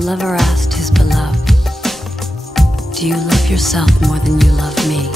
lover asked his beloved, Do you love yourself more than you love me?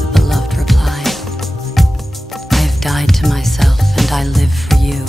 The beloved replied, I have died to myself and I live for you.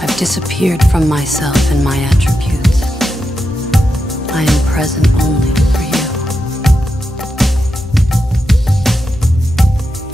I've disappeared from myself and my attributes. I am present only for you.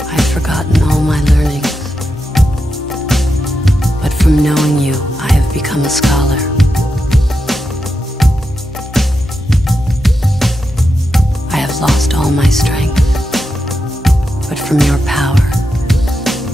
I've forgotten all my learnings, but from knowing you, become a scholar. I have lost all my strength, but from your power,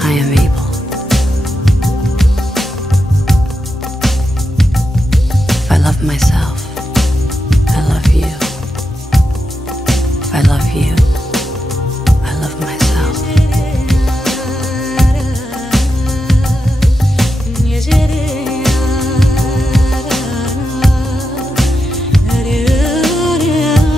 I am able. If I love myself,